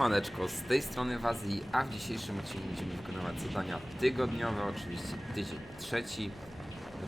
Siemaneczko, z tej strony Wazji, a w dzisiejszym odcinku będziemy wykonywać zadania tygodniowe, oczywiście tydzień trzeci.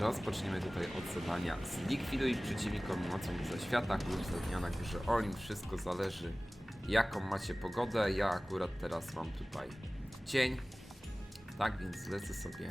Rozpoczniemy tutaj od zadania zlikwiduj przeciwnikom mocą za świata lub za dnia na górze Olim. Wszystko zależy jaką macie pogodę. Ja akurat teraz mam tutaj dzień, tak więc lecę sobie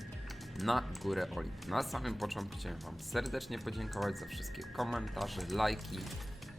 na górę Olimp. Na samym początku chciałem Wam serdecznie podziękować za wszystkie komentarze, lajki,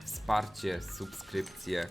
wsparcie, subskrypcje.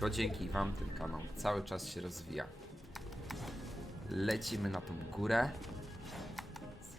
To dzięki Wam ten kanał cały czas się rozwija. Lecimy na tą górę.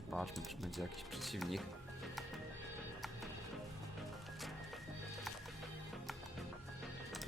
Zobaczmy, czy będzie jakiś przeciwnik.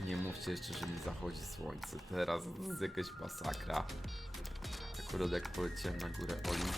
Nie mówcie jeszcze, że mi zachodzi słońce. Teraz jest jakaś masakra. Akurat jak poleciałem na górę Oli.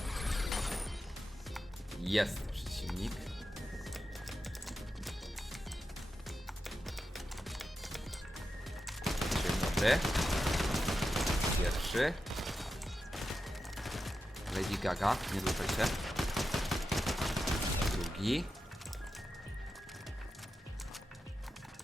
Jest przeciwnik. Pierwszy. Lady Gaga, nie ruszajcie. Drugi.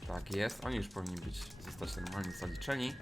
Tak jest, oni już powinni być, zostać normalnie zaliczeni.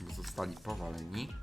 Bo zostali powaleni.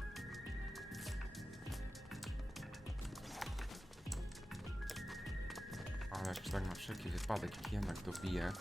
Ale jeszcze tak na wszelki wypadek jednak dobije.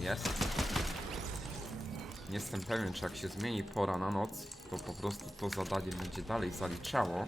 Jest. Nie jestem pewien, czy jak się zmieni pora na noc, to po prostu to zadanie będzie dalej zaliczało.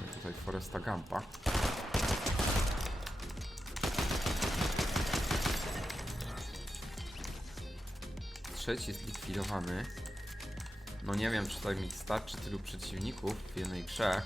No tutaj Foresta Gampa. Trzeci zlikwidowany. No nie wiem, czy tutaj mi starczy tylu przeciwników w jednej grze.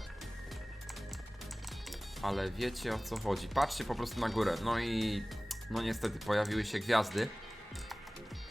Ale wiecie o co chodzi. Patrzcie po prostu na górę. No i no niestety pojawiły się gwiazdy.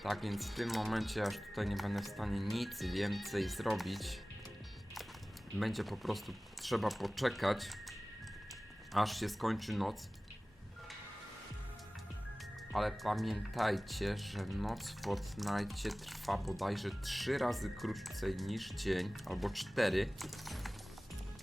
Tak więc w tym momencie aż tutaj nie będę w stanie nic więcej zrobić. Będzie po prostu trzeba poczekać aż się skończy noc. Ale pamiętajcie, że noc w Fortnite trwa bodajże 3 razy krócej niż dzień, albo 4.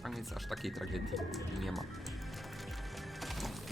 A więc aż takiej tragedii nie ma.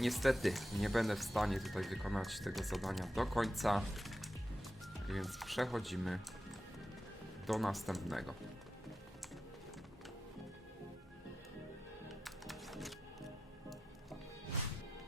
Niestety nie będę w stanie tutaj wykonać tego zadania do końca, więc przechodzimy do następnego.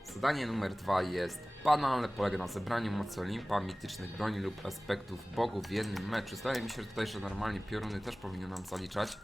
Zadanie numer dwa jest banalne, polega na zebraniu mocy Olimpa, mitycznych broni lub aspektów bogów w jednym meczu. Zdaje mi się tutaj, że normalnie pioruny też powinno nam zaliczać,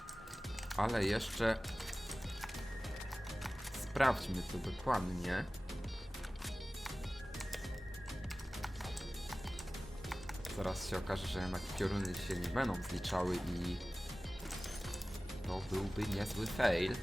ale jeszcze sprawdźmy to dokładnie. Zaraz się okaże, że jednak pioruny się nie będą zliczały i to byłby niezły fail.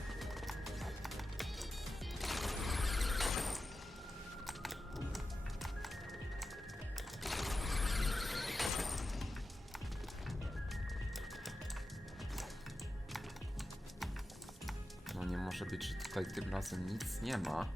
Tutaj tym razem nic nie ma.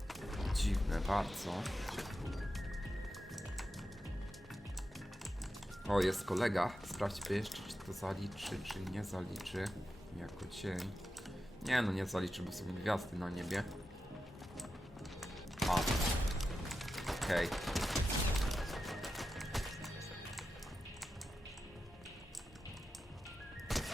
Dziwne bardzo. O, jest kolega. Sprawdźmy jeszcze, czy to zaliczy, czy nie zaliczy. Jako cień. Nie no, nie zaliczy, bo są gwiazdy na niebie. A. Okej.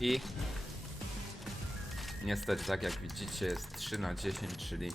I niestety, tak jak widzicie, jest 3 na 10, czyli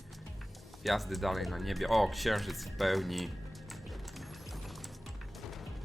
gwiazdy dalej na niebie. O, księżyc w pełni.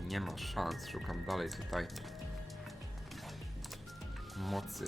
Nie ma szans, szukam dalej tutaj mocy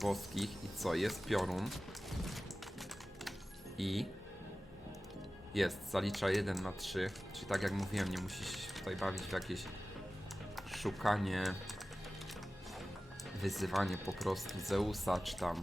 boskich. I co? Jest piorun. I jest, zalicza 1 na 3. Czyli tak jak mówiłem, nie musisz tutaj bawić w jakieś szukanie wyzywanie po prostu Zeusa, czy tam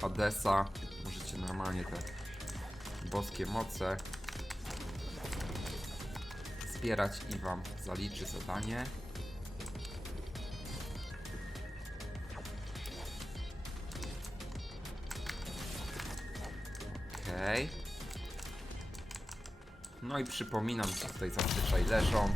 Hadesa. Możecie normalnie te boskie moce zbierać i wam zaliczy zadanie. Okej. No i przypominam, co tutaj zazwyczaj leżą.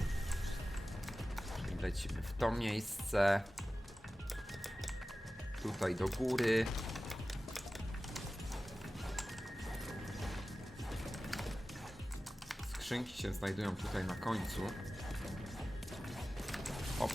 Lecimy w to miejsce. Tutaj do góry. Skrzynki się znajdują tutaj na końcu. Hop.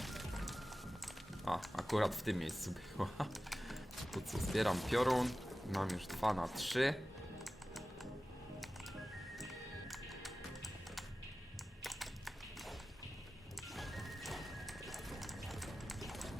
A, akurat w tym miejscu było. Tu co, zbieram piorun. Mam już 2 na 3.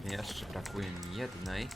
Jeszcze brakuje mi jednej.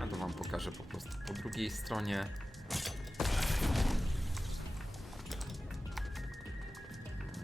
A to wam pokażę po prostu po drugiej stronie.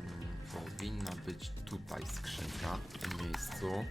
Mm, Powinna być tutaj skrzynka w tym miejscu.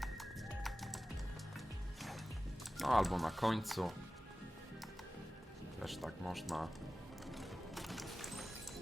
No albo na końcu. Też tak można.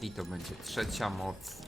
I to będzie trzecia moc.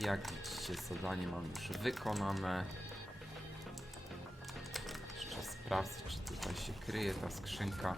Jak widzicie, zadanie mam już wykonane. Jeszcze sprawdzę, czy tutaj się kryje ta skrzynka.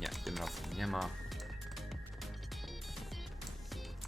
Nie, tym razem nie ma.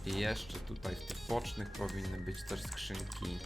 I jeszcze tutaj w tych bocznych powinny być też skrzynki.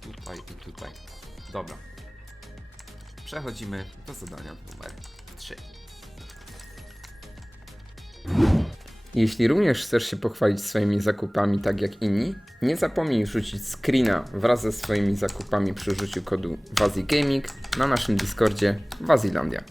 Tutaj i tutaj. Dobra. Przechodzimy do zadania numer 3. Jeśli również chcesz się pochwalić swoimi zakupami tak jak inni, nie zapomnij rzucić screena wraz ze swoimi zakupami przy użyciu kodu WaziGaming na naszym Discordzie Wazilandia.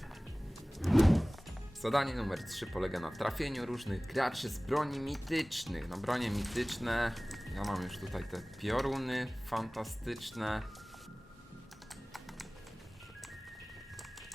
Zadanie numer 3 polega na trafieniu różnych graczy z broni mitycznych. No bronie mityczne, ja mam już tutaj te pioruny fantastyczne.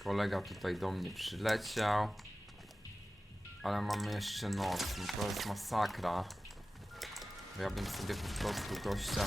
Kolega tutaj do mnie przyleciał. Ale mamy jeszcze noc, no to jest masakra. Ja bym sobie po prostu gościa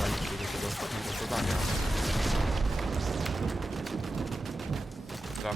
zaliczył do tego ostatniego zadania. Dobra.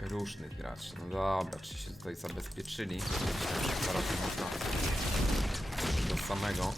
Różnych graczy. No dobra, czy się tutaj zabezpieczyli? Myślałem, że zaraz można do samego.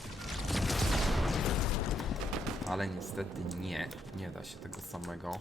Ale niestety nie. Nie da się tego samego.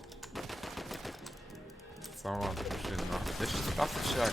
Cała drużyna. Jeszcze sprawdzę, czy jak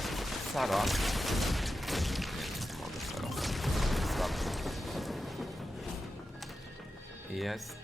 Sara... Nie, mogę teraz. Wystarczy. Jest.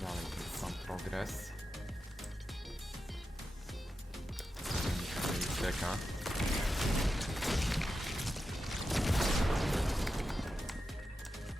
Dalej jest sam progres. Ucieka.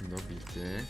Dobity.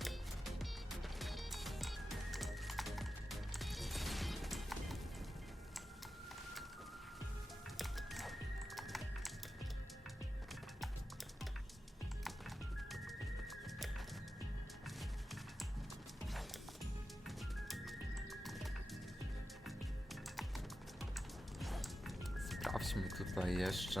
Sprawdźmy tutaj jeszcze.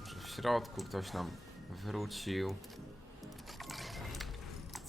Może w środku ktoś nam wrócił.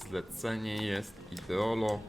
Zlecenie jest ideolo.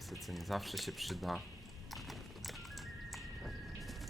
Zlecenie zawsze się przyda.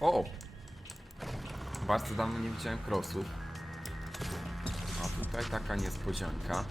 O! Bardzo dawno nie widziałem crossów. A tutaj taka niespodzianka.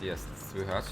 Jest, słychać.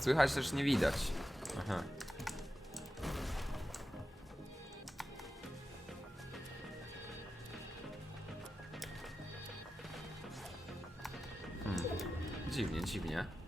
Słychać też nie widać. Aha. Hmm. Dziwnie, dziwnie.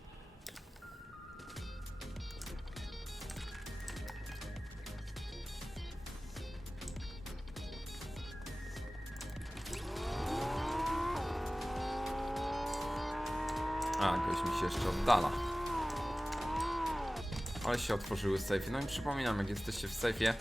się otworzyły sejfy. No i przypominam, jak jesteście w sejfie,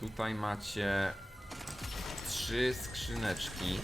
tutaj macie trzy skrzyneczki.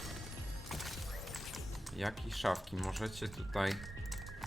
Jak i szafki. Możecie tutaj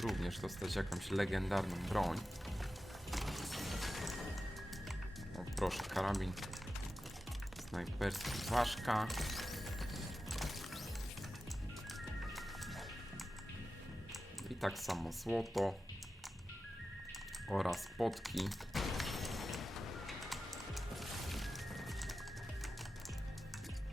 również dostać jakąś legendarną broń. O proszę, karabin snajperski, ważka. I tak samo złoto oraz potki.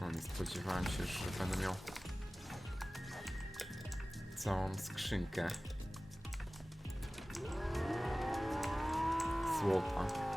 No nie spodziewałem się, że będę miał całą skrzynkę złota.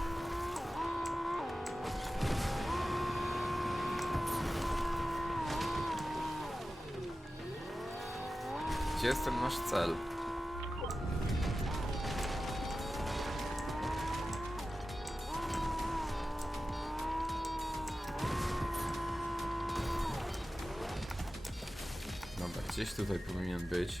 Gdzieś tutaj powinien być.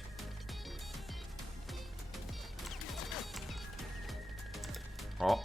O!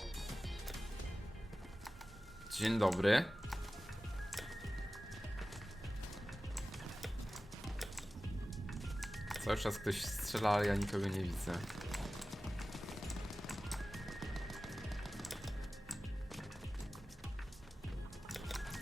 Dzień dobry. Cały czas ktoś strzela, ale ja nikogo nie widzę.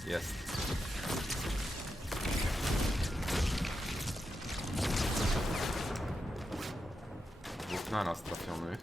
Jest. Naraz trafionych.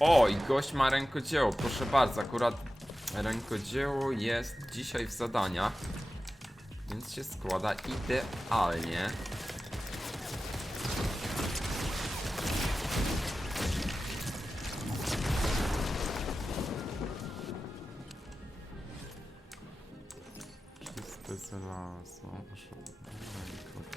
O, i gość ma rękodzieło, proszę bardzo, akurat rękodzieło jest dzisiaj w zadaniach, więc się składa idealnie.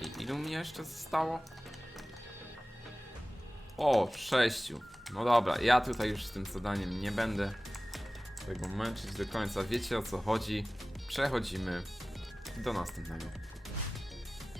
I ilu mi jeszcze zostało? O, sześciu. No dobra, ja tutaj już z tym zadaniem nie będę tego męczyć do końca. Wiecie o co chodzi. Przechodzimy do następnego.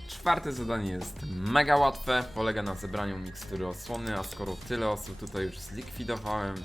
Czwarte zadanie jest mega łatwe. Polega na zebraniu mikstury osłony, a skoro tyle osób tutaj już zlikwidowałem,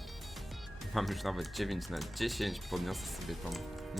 mam już nawet 9 na 10, podniosę sobie tą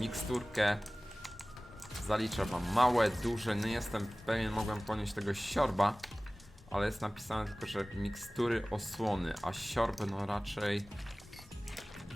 miksturkę. Zalicza wam małe, duże, nie jestem pewien, mogłem ponieść tego siorba, ale jest napisane tylko, że mikstury osłony, a siorb no raczej,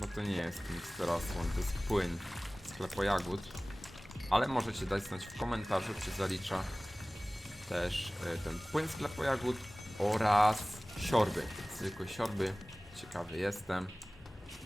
no to nie jest mikstura osłony, to jest płyn sklepo jagód, ale możecie dać znać w komentarzu, czy zalicza też e, ten płyn sklepo jagód oraz siorby, zwykłe siorby, ciekawy jestem,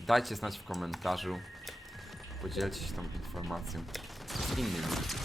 dajcie znać w komentarzu, podzielcie się tą informacją z innymi.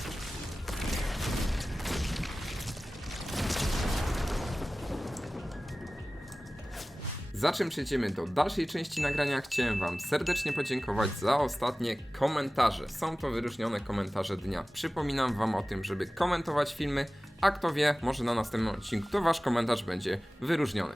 Za czym przejdziemy do dalszej części nagrania, chciałem Wam serdecznie podziękować za ostatnie komentarze. Są to wyróżnione komentarze dnia. Przypominam Wam o tym, żeby komentować filmy, a kto wie, może na następnym odcinku to Wasz komentarz będzie wyróżniony.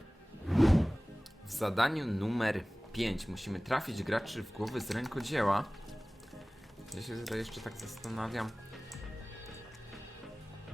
W zadaniu numer 5 musimy trafić graczy w głowy z rękodzieła. Ja się jeszcze tak zastanawiam.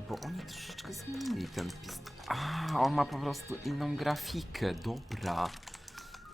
Bo oni troszeczkę zmienili ten pist. A, on ma po prostu inną grafikę, dobra.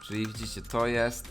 Czyli widzicie, to jest.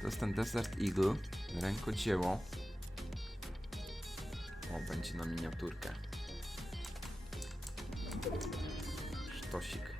To jest ten Desert Eagle, rękodzieło. O, będzie na miniaturkę. Sztosik.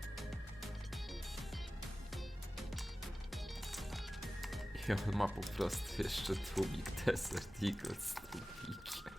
On ma po prostu jeszcze tłumik Desert Eagle z tłumikiem.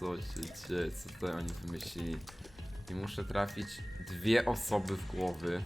Co się dzieje? Co tutaj oni wymyślili? I muszę trafić dwie osoby w głowy.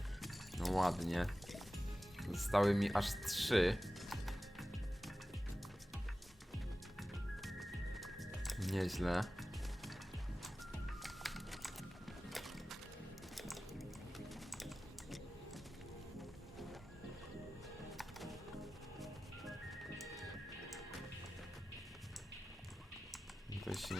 No ładnie. Zostały mi aż trzy. Nieźle.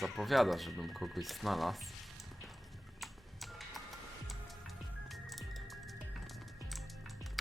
Zapowiada, żebym kogoś znalazł.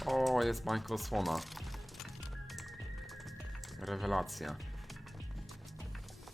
O, jest bańka osłona. Rewelacja.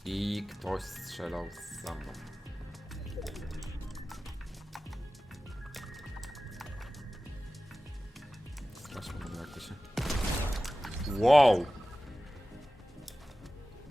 I ktoś strzelał za mną. Jak to się... Wow!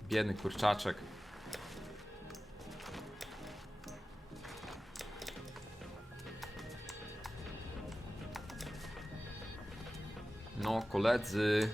Biedny kurczaczek. Koledzy.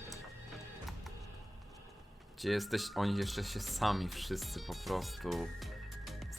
Gdzie jesteś? Oni jeszcze się sami wszyscy po prostu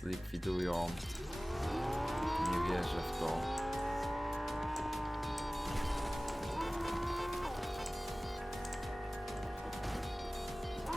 zlikwidują. Nie wierzę w to.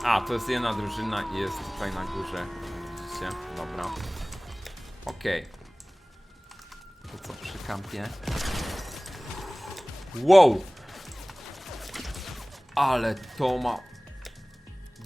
A, to jest jedna drużyna i jest tutaj na górze. Widzicie? Dobra. Okej. To co przy kampie? Wow! Ale to ma...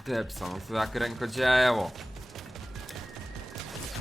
Depsa, no to jak rękodzieło.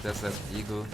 Desert Eagle.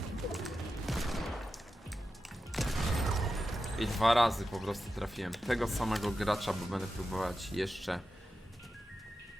I dwa razy po prostu trafiłem tego samego gracza, bo będę próbować jeszcze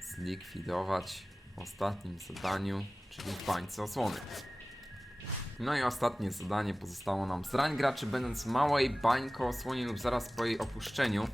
zlikwidować w ostatnim zadaniu, czyli w bańce osłony. No i ostatnie zadanie pozostało nam zrań graczy, będąc małej bańko osłonie lub zaraz po jej opuszczeniu.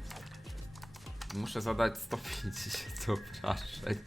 Muszę zadać 150 obrażeń.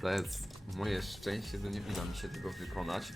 To jest moje szczęście, że nie uda mi się tego wykonać.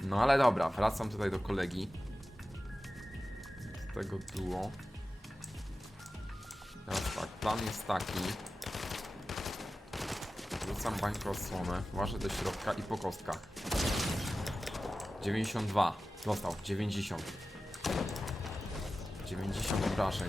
No ale dobra, wracam tutaj do kolegi. Do tego duo. Teraz tak, plan jest taki. Rzucam bańkę osłonę, łażę do środka i po kostkach. 92. Dostał. 90. 90 obrażeń.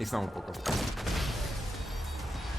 I znowu po kostkach.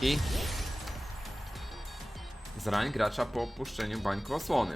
I... Zrań gracza po opuszczeniu bańki osłony.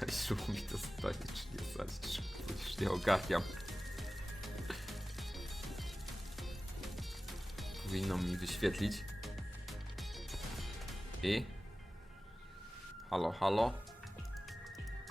Coś mi to stanie, czy nie zaliczył? Już nie ogarniam. Powinno mi wyświetlić. I... Halo, halo?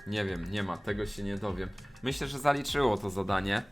Nie wiem, nie ma, tego się nie dowiem. Myślę, że zaliczyło to zadanie.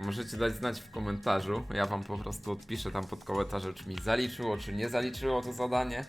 Możecie dać znać w komentarzu. Ja wam po prostu odpiszę tam pod komentarzem, czy mi zaliczyło, czy nie zaliczyło to zadanie.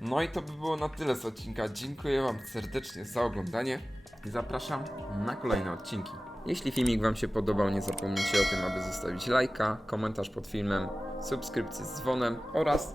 No i to by było na tyle z odcinka. Dziękuję wam serdecznie za oglądanie i zapraszam na kolejne odcinki. Jeśli filmik Wam się podobał, nie zapomnijcie o tym, aby zostawić lajka, komentarz pod filmem, subskrypcję z dzwonem oraz